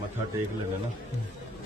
ਮੱਥਾ ਟੇਕ ਲੈਣਾ ਨਾ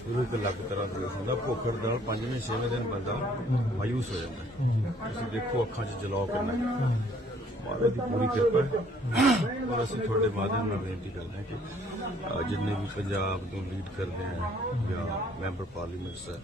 ਉਹ ਇੱਕ ਅਲੱਗ ਤਰ੍ਹਾਂ ਦਾ ਹੁੰਦਾ ਭੁੱਖ ਨਾਲ ਪੰਜਵੇਂ ਛੇਵੇਂ ਦਿਨ ਬੰਦਾ ਮਾਯੂਸ ਹੋ ਜਾਂਦਾ। ਤੁਸੀਂ ਦੇਖੋ ਅੱਖਾਂ 'ਚ ਜਲਾਅ ਹੈ। ਮਹਾਰਾਜ ਦੀ ਪੂਰੀ ਕਿਰਪਾ ਹੈ। ਔਰ ਅਸੀਂ ਤੁਹਾਡੇ ਮਾਧਿਅਮ ਨਾਲ ਬੇਨਤੀ ਕਰਦੇ ਹਾਂ ਕਿ ਅਹ, ਜਿੰਨੇ ਵੀ ਪੰਜਾਬ ਨੂੰ ਲੀਡ ਕਰਦੇ ਆ ਜਾਂ ਮੈਂਬਰ ਪਾਰਲੀਮੈਂਟਸ ਹੈ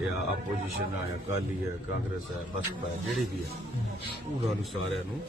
ਜਾਂ ਆਪੋਜੀਸ਼ਨ ਹੈ ਅਕਾਲੀ ਹੈ ਕਾਂਗਰਸ ਹੈ ਬਸਪਾ ਹੈ ਜਿਹੜੇ ਵੀ ਹੈ ਉਹਨਾਂ ਨੂੰ ਸਾਰਿਆਂ ਨੂੰ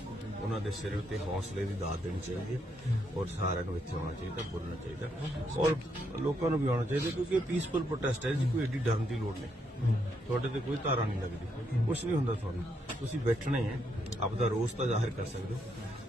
ਉਹਨਾਂ ਦੇ ਸਿਰ ਉੱਤੇ ਹੌਸਲੇ ਦੀ ਦਾਤ ਦੇਣੀ ਚਾਹੀਦੀ ਹੈ ਔਰ ਸਾਰਿਆਂ ਨੂੰ ਇੱਥੇ ਆਉਣਾ ਚਾਹੀਦਾ ਬੋਲਣਾ ਚਾਹੀਦਾ ਔਰ ਲੋਕਾਂ ਨੂੰ ਵੀ ਆਉਣਾ ਚਾਹੀਦਾ ਕਿਉਂਕਿ ਪੀਸਫੁਲ ਪ੍ਰੋਟੈਸਟ ਹੈ ਜੀ ਕੋਈ ਐਡੀ ਡਰਨ ਦੀ ਲੋੜ ਨਹੀਂ। ਤੁਹਾਡੇ ਤੇ ਕੋਈ ਧਾਰਾ ਨਹੀਂ ਲੱਗਦੀ ਕੁਝ ਨਹੀਂ ਹੁੰਦਾ ਤੁਹਾਨੂੰ ਤੁਸੀਂ ਬੈਠਣਾ ਹੀ ਹੈ ਆਪਦਾ ਰੋਸ ਤਾਂ ਜ਼ਾਹਿਰ ਕਰ ਸਕਦੇ ਹੋ।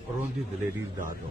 ਪਰ ਉਹਨਾਂ ਦੀ ਦਲੇਰੀ ਦੀ ਦਾਤ ਦਿਓ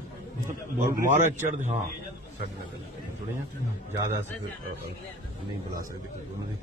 ਔਰ ਮਹਾਰਾਜ ਚੜ੍ਹਦੇ ਹਾਂ। ਸਾਡੇ ਨਾਲ ਜ਼ਿਆਦਾ ਅਸੀਂ ਨਹੀਂ ਬੁਲਾ ਸਕਦੇ ਉਹਨਾਂ ਦੀ।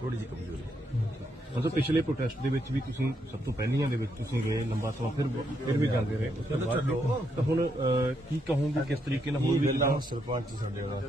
ਥੋੜੀ ਜਿਹੀ ਕਮਜ਼ੋਰੀ ਹੈ। ਮਤਲਬ ਪਿਛਲੇ ਪ੍ਰੋਟੈਸਟ ਦੇ ਵਿੱਚ ਵੀ ਤੁਸੀਂ ਸਭ ਤੋਂ ਪਹਿਲੀਆਂ ਦੇ ਵਿੱਚ ਤੁਸੀਂ ਗਏ ਲੰਬਾ ਸਮਾਂ ਫਿਰ ਫਿਰ ਵੀ ਜਾਂਦੇ ਰਹੇ ਉਸ ਤੋਂ ਬਾਅਦ ਵੀ। ਤਾਂ ਹੁਣ ਅਹ, ਕੀ ਕਹੋਗੇ ਕਿਸ ਤਰੀਕੇ ਨਾਲ ਹੋਰ ਵੀ ਗੱਲਾਂ ਹੁਣ ਸਰਪੰਚ ਸਾਡੇ ਨਾਲ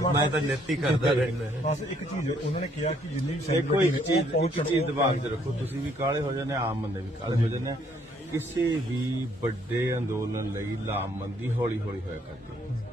ਮੈਂ ਤਾਂ ਨੇਤੀ ਕਰਦਾ ਰਹਿੰਦਾ। ਬਸ ਇੱਕ ਚੀਜ਼ ਉਹਨਾਂ ਨੇ ਕਿਹਾ ਕਿ ਜਿੰਨੀ ਵੀ ਦੇਖੋ celebrity ਇੱਕ ਨੇ, ਉਹ ਚੀਜ਼ ਇੱਕ ਪਹੁੰਚਣ, ਚੀਜ਼ ਉਹ ਦਿਮਾਗ 'ਚ ਰੱਖੋ ਤੁਸੀਂ ਵੀ ਕਾਲੇ ਹੋ ਜਾਂਦੇ ਆਮ ਬੰਦੇ ਵੀ ਕਾਲੇ ਹੋ ਜਾਂਦੇ ਆ। ਕਿਸੇ ਵੀ ਵੱਡੇ ਅੰਦੋਲਨ ਲਈ ਲਾਮਬੰਦੀ ਹੌਲੀ ਹੌਲੀ ਹੋਇਆ ਕਰਦੀ ਹੈ।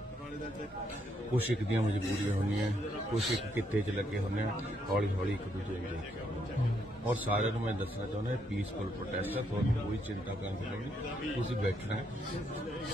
ਕੁਛ ਇੱਕ ਦੀਆਂ ਮਜਬੂਰੀਆਂ ਹੁੰਦੀਆਂ ਕੁਛ ਇੱਕ ਕਿੱਤੇ 'ਚ ਲੱਗੇ ਹੁੰਦੇ ਆ ਹੌਲੀ ਹੌਲੀ ਇੱਕ ਦੂਜੇ ਨੂੰ ਦੇਖ ਕੇ ਆਉਂਦੇ ਆ। ਔਰ ਸਾਰਿਆਂ ਨੂੰ ਮੈਂ ਦੱਸਣਾ ਚਾਹੁੰਦਾ ਪੀਸਫੁਲ ਪ੍ਰੋਟੈਸਟ ਹੈ ਤੁਹਾਨੂੰ ਕੋਈ ਚਿੰਤਾ ਕਰਨ ਦੀ ਲੋੜ ਨਹੀਂ। ਤੁਸੀਂ ਬੈਠਣਾ ਹੈ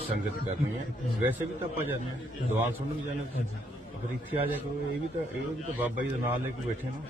ਸੰਗਤ ਕਰਨੀ ਹੈ। ਵੈਸੇ ਵੀ ਤਾਂ ਆਪਾਂ ਜਾਂਦੇ ਹਾਂ। ਦੁਆਨ ਸੁਣਨ ਵੀ ਜਾਂਦੇ ਹਾਂ। ਅਗਰ ਇੱਥੇ ਆ ਜਾ ਕਰੋ ਇਹ ਵੀ ਤਾਂ ਇਹ ਵੀ ਤਾਂ ਬਾਬਾ ਜੀ ਦੇ ਨਾਲ ਲੈ ਕੇ ਬੈਠੇ ਨਾ।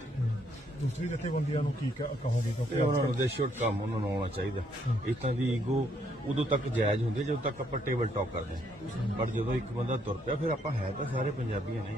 ਦੂਸਰੀ ਜਥੇਬੰਦੀਆਂ ਨੂੰ ਕੀ ਕ- ਕਹੋਗੇ ਤੇ ਉਹਨਾਂ ਨੂੰ ਦੇ ਸ਼ੁੱਡ ਕੰਮ ਉਹਨਾਂ ਨੂੰ ਆਉਣਾ ਚਾਹੀਦਾ। ਇਤਾਂ ਦੀ ਈਗੋ ਉਦੋਂ ਤੱਕ ਜਾਇਜ਼ ਹੁੰਦੀ ਹੈ ਜਦੋਂ ਤੱਕ ਆਪਾਂ ਟੇਬਲ ਟਾਕ ਕਰਦੇ ਹਾਂ। ਪਰ ਜਦੋਂ ਇੱਕ ਬੰਦਾ ਤੁਰ ਪਿਆ ਫਿਰ ਆਪਾਂ ਹੈ ਤਾਂ ਸਾਰੇ ਪੰਜਾਬੀਆਂ ਨੇ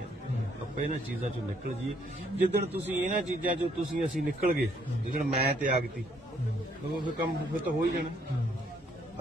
ਆਪਾਂ ਇਹਨਾਂ ਚੀਜ਼ਾਂ ਚੋਂ ਨਿਕਲ ਜੀ ਜਿੱਦਣ ਤੁਸੀਂ ਇਹਨਾਂ ਚੀਜ਼ਾਂ ਚੋਂ ਤੁਸੀਂ ਅਸੀਂ ਨਿਕਲ ਗਏ ਜਿੱਦਣ ਮੈਂ ਤੇ ਆ ਗਈ ਉਹ ਫਿਰ ਕੰਮ ਫਿਰ ਤਾਂ ਹੋ ਹੀ ਜਾਣਾ।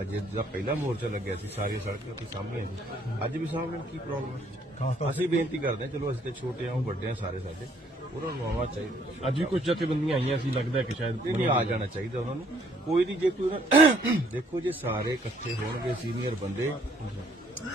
ਅੱਜ ਦਾ ਪਹਿਲਾ ਮੋਰਚਾ ਲੱਗਿਆ ਸੀ ਸਾਰੀਆਂ ਸੜਕਾਂ ਤੇ ਸਾਹਮਣੇ ਸੀ ਅੱਜ ਵੀ ਸਾਹਮਣੇ ਕੀ ਪ੍ਰੋਬਲਮ ਹੈ ਅਸੀਂ ਬੇਨਤੀ ਕਰਦੇ ਹਾਂ ਚਲੋ ਅਸੀਂ ਤੇ ਛੋਟੇ ਹਾਂ ਉਹ ਵੱਡੇ ਹਾਂ ਸਾਰੇ ਸਾਡੇ। ਉਹਨਾਂ ਨੂੰ ਆਉਣਾ ਚਾਹੀਦਾ। ਅੱਜ ਵੀ ਕੁਝ ਜਥੇਬੰਦੀਆਂ ਆਈਆਂ ਸੀ ਲੱਗਦਾ ਕਿ ਸ਼ਾਇਦ ਨਹੀਂ ਆ ਜਾਣਾ ਚਾਹੀਦਾ ਉਹਨਾਂ ਨੂੰ। ਕੋਈ ਨਹੀਂ ਜੇ ਕੋਈ ਉਹਨਾਂ- ਦੇਖੋ ਜੇ ਸਾਰੇ ਇਕੱਠੇ ਹੋਣਗੇ ਸੀਨੀਅਰ ਬੰਦੇ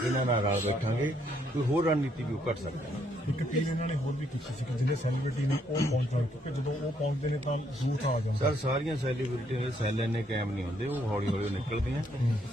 ਇਹਨਾਂ ਨਾਲ ਰਲ ਬੈਠਾਂਗੇ ਕੋਈ ਹੋਰ ਰਣਨੀਤੀ ਵੀ ਉਹ ਘਟ ਸਕਦਾ। ਇੱਕ ਟੀਮ ਇਹਨਾਂ ਨੇ ਹੋਰ ਵੀ ਕੀਤੀ ਸੀ ਕਿ ਜਿਹੜੇ ਸੈਲੀਬ੍ਰਿਟੀ ਨੇ ਉਹ ਪਹੁੰਚ ਜਾਣ ਕਿਉਂਕਿ ਜਦੋਂ ਉਹ ਪਹੁੰਚਦੇ ਨੇ ਤਾਂ ਯੂਥ ਆ ਜਾਂਦਾ। ਸਰ ਸਾਰੀਆਂ ਸੈਲੀਬ੍ਰਿਟੀ ਦੇ ਸੈੱਲ ਇੰਨੇ ਕਾਇਮ ਨਹੀਂ ਹੁੰਦੇ ਉਹ ਹੌਲੀ ਹੌਲੀ ਨਿਕਲਦੇ ਆ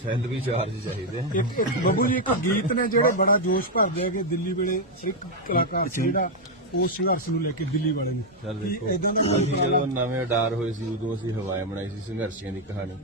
ਸੈੱਲ ਵੀ ਚਾਰਜ ਚਾਹੀਦੇ ਆ। ਇੱਕ ਬੱਬੂ ਜੀ ਇੱਕ ਗੀਤ ਨੇ ਜਿਹੜੇ ਬੜਾ ਜੋਸ਼ ਭਰਦੇ ਹੈਗੇ ਦਿੱਲੀ ਵੇਲੇ ਇੱਕ ਕਲਾਕਾਰ ਸੀ ਜਿਹੜਾ ਉਸ ਸੰਘਰਸ਼ ਨੂੰ ਲੈ ਕੇ ਦਿੱਲੀ ਵਾਲੇ ਨੂੰ। ਸਰ ਕੀ ਦੇਖੋ ਏਦਾਂ ਦਾ ਅਸੀਂ ਜਦੋਂ ਨਵੇਂ ਅਡਾਰ ਹੋਏ ਸੀ ਉਦੋਂ ਅਸੀਂ ਹਵਾਏ ਬਣਾਈ ਸੀ ਸੰਘਰਸ਼ੀਆਂ ਦੀ ਕਹਾਣੀ।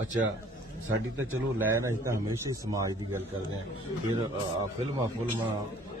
ਅੱਛਾ ਸਾਡੀ ਤਾਂ ਚਲੋ ਲੈਣ ਅਸੀਂ ਤਾਂ ਹਮੇਸ਼ਾ ਹੀ ਸਮਾਜ ਦੀ ਗੱਲ ਕਰਦੇ ਆਂ। ਫਿਰ ਆ ਫਿਲਮਾਂ ਫਿਲਮਾਂ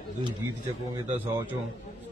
ਤੁਸੀਂ ਗੀਤ ਚੱਕੋਗੇ ਤਾਂ 100 ਚੋਂ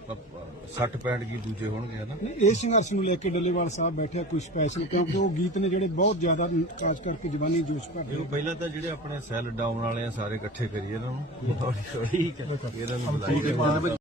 60 65 ਗੀਤ ਦੂਜੇ ਹੋਣਗੇ ਹਨਾ ਨਹੀਂ, ਇਹ ਸੰਘਰਸ਼ ਨੂੰ ਲੈ ਕੇ ਡੱਲੇਵਾਲ ਸਾਹਿਬ ਬੈਠਿਆ ਕੋਈ ਸਪੈਸ਼ਲ ਕਿਉਂਕਿ ਉਹ ਗੀਤ ਨੇ ਜਿਹੜੇ ਬਹੁਤ ਜ਼ਿਆਦਾ ਖਾਸ ਕਰਕੇ ਜਵਾਨੀ ਜੋਸ਼ ਭਰਦੇ ਦੇਖੋ ਪਹਿਲਾਂ ਤਾਂ ਜਿਹੜੇ ਆਪਣੇ ਸੈੱਲ ਡਾਊਨ ਵਾਲੇ ਆ ਸਾਰੇ ਇਕੱਠੇ ਕਰੀਏ ਇਹਨਾਂ ਨੂੰ। ਹੌਲੀ ਹੌਲੀ ਇਹਨਾਂ ਨੂੰ ਬੁਲਾਈਏ।